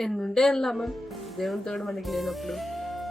ఎన్నుండే వెళ్ళామా దేవుని తోడు మనకి లేనప్పుడు.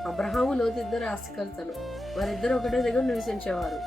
అబ్రహాము లోతు ఇద్దరు ఆస్తికర్తలు. వారిద్దరు ఒకటే దగ్గర నివసించేవారు.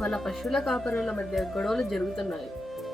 వాళ్ళ పశువుల కాపరుల మధ్య గొడవలు జరుగుతున్నాయి.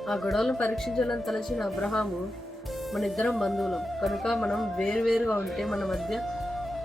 ఆ గొడవలను పరీక్షించాలని తలచిన అబ్రహాము మన ఇద్దరం బంధువులం. కనుక మనం వేరువేరుగా ఉంటే మన మధ్య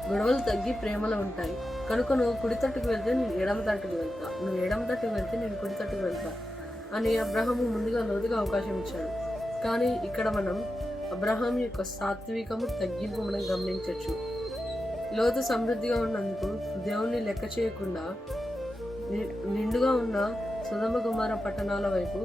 గొడవలు తగ్గి ప్రేమలు ఉంటాయి. కనుక నువ్వు కుడి తట్టుకు వెళ్తే నేను ఎడమ తట్టుకు వెళ్తా. నువ్వు ఎడమ తట్టుకు వెళ్తే నేను కుడి తట్టుకు వెళ్తా అని అబ్రహాము ముందుగా లోతుగా అవకాశం ఇచ్చాడు. కానీ ఇక్కడ మనం అబ్రహాం యొక్క సాత్వికము తగ్గింపు మనం గమనించవచ్చు లోతు సమృద్ధిగా ఉన్నందుకు దేవుణ్ణి లెక్క చేయకుండా ని- నిండుగా ఉన్న సుధమకుమార పట్టణాల వైపు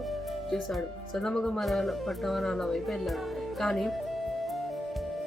చూశాడు. సుధమకుమార పట్టణాల వైపు వెళ్ళాడు. కానీ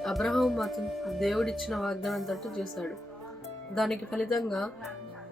అబ్రహాం మాత్రం దేవుడిచ్చిన వాగ్దానం తట్టు చూశాడు. దానికి ఫలితంగా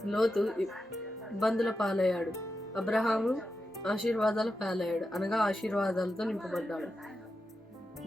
లోతు ఇబ్బందుల పాలయ్యాడు. అబ్రహాము ఆశీర్వాదాల పాలయ్యాడు. అనగా ఆశీర్వాదాలతో నింపబడ్డాడు.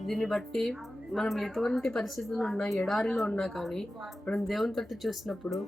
దీన్ని బట్టి మనం ఎటువంటి పరిస్థితులు ఉన్నా ఎడారిలో ఉన్నా కానీ మనం దేవుని తట్టు చూసినప్పుడు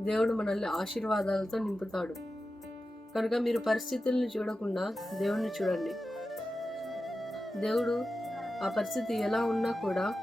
దేవుడు మనల్ని ఆశీర్వాదాలతో నింపుతాడు. కనుక మీరు పరిస్థితుల్ని చూడకుండా దేవుణ్ణి చూడండి. దేవుడు ఆ పరిస్థితి ఎలా ఉన్నా కూడా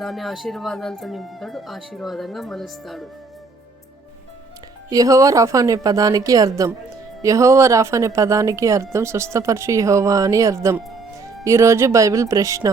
దాన్ని ఆశీర్వాదాలతో నింపుతాడు ఆశీర్వాదంగా మలుస్తాడు. యహోవా రాఫ్ అనే పదానికి అర్థం. యహోవ రాఫ్ అనే పదానికి అర్థం స్వస్థపరచు యహోవా అని అర్థం. ఈరోజు బైబిల్ ప్రశ్న.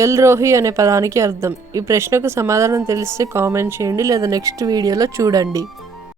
ఎల్ రోహి అనే పదానికి అర్థం. ఈ ప్రశ్నకు సమాధానం తెలిస్తే కామెంట్ చేయండి లేదా నెక్స్ట్ వీడియోలో చూడండి.